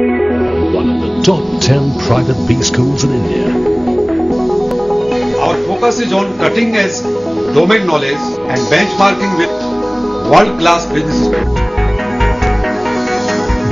One of the top 10 private B schools in India. Our focus is on cutting edge domain knowledge and benchmarking with world class business.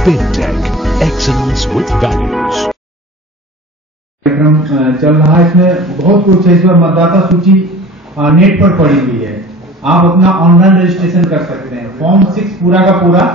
BidTech, excellence with values. कार्यक्रम चल रहा है इसमें बहुत कुछ है इस बार मतदाता सूची नेट पर पड़ी हुई है आप अपना ऑनलाइन रजिस्ट्रेशन कर सकते हैं फॉर्म सिक्स पूरा का पूरा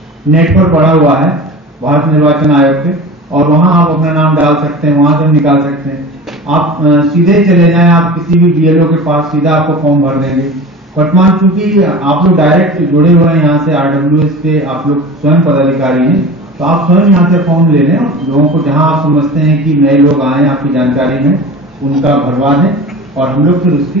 नेट पर पड़ा हुआ है भारत निर्वाचन आयोग के, और वहाँ आप अपना नाम डाल सकते हैं, वहाँ से निकाल सकते हैं। आप सीधे चले जाएँ, आप किसी भी डीएलओ के पास सीधा आपको फॉर्म भर देंगे। वर्तमान चूँकि आप लोग डायरेक्ट जुड़े हुए हैं यहाँ से आरडब्ल्यू के, आप लोग स्वयं पदाधिकारी हैं तो आप स्वयं यहाँ से फॉर्म ले लें। लोगों को जहाँ आप समझते हैं कि नए लोग आए आपकी जानकारी में, उनका भरवा दें, और हम लोग फिर उसकी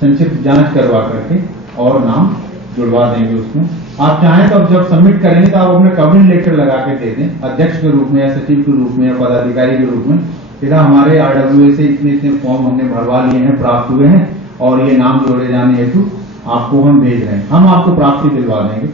संक्षिप्त जाँच करवा करके और नाम जुड़वा देंगे उसमें। आप चाहें तो जब सबमिट करेंगे तो आप अपने कवरिंग लेटर लगा के दे दें, अध्यक्ष के रूप में या सचिव के रूप में या पदाधिकारी के रूप में। सीधा हमारे आरडब्ल्यू से इतने इतने फॉर्म हमने भरवा लिए हैं, प्राप्त हुए हैं और ये नाम जोड़े जाने हेतु आपको हम भेज रहे हैं। हम आपको प्राप्ति दिलवा देंगे।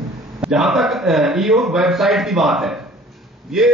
जहाँ तक ईओ वेबसाइट की बात है, ये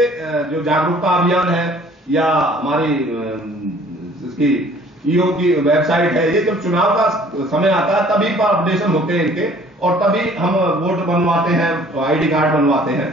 जो जागरूकता अभियान है या हमारी इसकी ईओ की वेबसाइट है, ये जब चुनाव का समय आता है, तभी पर अपडेशन होते हैं इनके, और तभी हम वोट बनवाते हैं, आईडी कार्ड बनवाते हैं।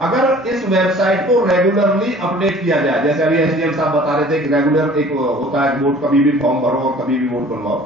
अगर इस वेबसाइट को रेगुलरली अपडेट किया जाए, जैसे अभी एसडीएम साहब बता रहे थे कि रेगुलर एक होता है वोट कभी भी फॉर्म भरो और कभी भी वोट बनवाओ।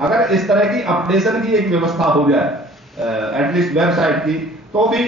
अगर इस तरह की अपडेशन की एक व्यवस्था हो जाए एटलीस्ट वेबसाइट की तो भी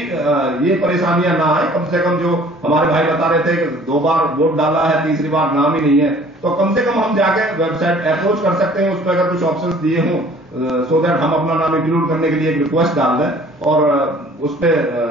ये परेशानियाँ ना आए। कम से कम जो हमारे भाई बता रहे थे कि दो बार वोट डाला है तीसरी बार नाम ही नहीं है। तो कम से कम हम जाके वेबसाइट अप्रोच कर सकते हैं उस पर अगर कुछ ऑप्शंस दिए हों सो दैट हम अपना नाम इंक्लूड करने के लिए एक रिक्वेस्ट डाल दें। और उस पे अ,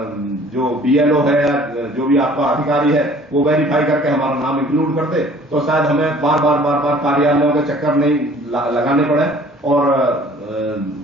जो बीएलओ है या जो भी आपका अधिकारी है वो वेरीफाई करके हमारा नाम इंक्लूड कर दे। तो शायद हमें बार बार बार बार कार्यालयों के चक्कर नहीं लगाने पड़े। और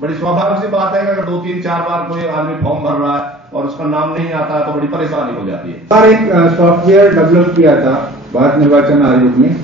बड़ी स्वाभाविक सी बात है कि अगर दो तीन चार बार कोई आदमी फॉर्म भर रहा है और उसका नाम नहीं आता है तो बड़ी परेशानी हो जाती है। सर एक सॉफ्टवेयर डेवलप किया था भारत निर्वाचन आयोग ने।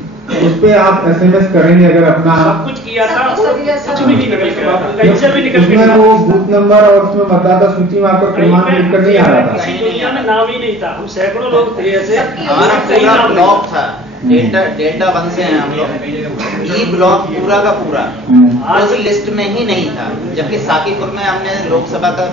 उस पे आप एस एम एस करेंगे अगर अपना सब कुछ किया था। वो कुछ भी निकल के कहीं से भी निकल उसमें वो बूथ नंबर और उसमें मतदाता सूची में आपका क्रमांक नहीं आ रहा था। दुनिया में नाम ही नहीं था। हम सैकड़ों लोग थे ऐसे। हमारा पूरा ब्लॉक था। डेल्टा डेल्टा वन से हैं हम लोग। ई ब्लॉक पूरा का पूरा। हम्म। उस लिस्ट में ही नहीं था। जबकि साकीपुर में हमने लोकसभा का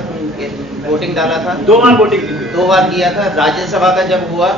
वोटिंग डाला था। दो बार वोटिंग दो बार किया था। राज्यसभा का जब हुआ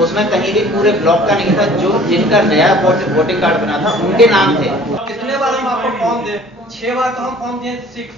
उसमें कहीं भी पूरे ब्लॉक का नहीं था। जो जिनका नया वोट, वोटिंग कार्ड बना था उनके नाम थे। कितने बार हम आपको फॉर्म दें छह बार तो हम फॉर्म दिए सिक्स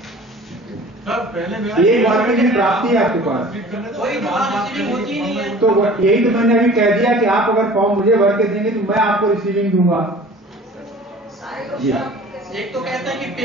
एक बार में भी प्राप्ति है आपके पास। कोई दुकान रिसीविंग होती नहीं तो यही तो मैंने अभी कह दिया कि आप अगर फॉर्म मुझे भर के देंगे तो मैं आपको रिसीविंग दूँगा। एक तो कहते हैं कि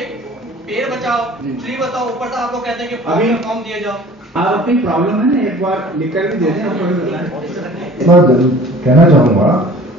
पेड़ बचाओ ट्री बचाओ ऊपर से आपको कहते हैं कि फॉर्म अभी- फॉर्म दिए जाओ। आप अपनी प्रॉब्लम है ना एक बार लिख कर भी दे मैं। कहना चाहूँगा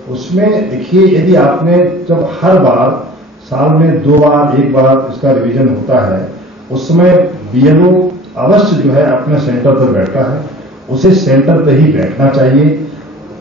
उसमें देखिए यदि आपने जब हर बार साल में दो बार एक बार इसका रिवीजन होता है उस समय बीएलओ अवश्य जो है अपने सेंटर पर बैठता है। उसे सेंटर पर ही बैठना चाहिए।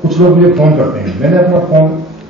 कुछ लोग मुझे फ़ोन करते हैं। मैंने अपना फ़ोन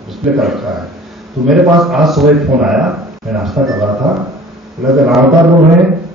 डिस्प्ले कर रखा है। तो मेरे पास आज सुबह एक फ़ोन आया। मैं नाश्ता कर रहा था। बोला कि रामपाल बोल रहे हैं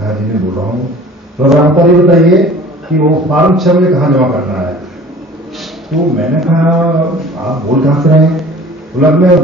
कहा जी मैं बोल रहा हूँ। तो रामपाल, ये बताइए कि वो फार्म छह मुझे कहाँ जमा करना है? तो मैंने कहा, आप बोल कहाँ से रहे हैं? बोला, मैं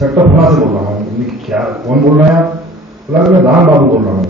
सेक्टर फला से बोल रहा हूँ। क्या, कौन बोल रहे हैं आप? बोला, मैं राम बाबू बोल रहा हूँ।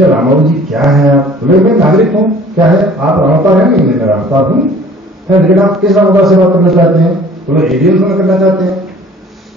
राम जी, क्या है आप? बोले, मैं नागरिक हूँ। क्या है? आप रामपाल हैं? नहीं, मैं रामपाल हूँ। मैं लेकिन आप किस रामपाल से बात करना चाहते हैं? बोले एडीएम से करना चाहते हैं।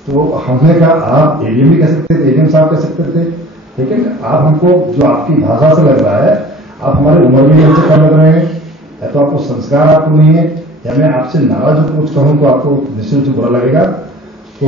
तो हमने कहा, आप एडीएम भी कह सकते थे एडीएम साहब कह सकते थे। लेकिन आप हमको, जो आपकी भाषा से लग रहा है, आप हमारी उम्र भी हमसे कम लग रहे हैं। या तो आपको संस्कार आपको नहीं है, या मैं आपसे नाराज़ हो, कुछ कहूँ तो आपको निश्चित से बुरा लगेगा। तो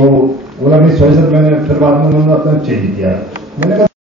बोला, नहीं, सर मैंने फिर बाद में उन्होंने अपना चेंज किया। मैंने कहा